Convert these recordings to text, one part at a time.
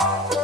Bye.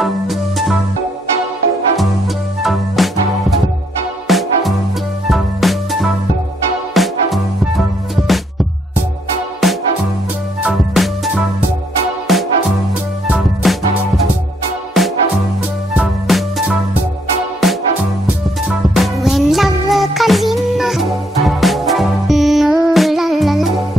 Bye.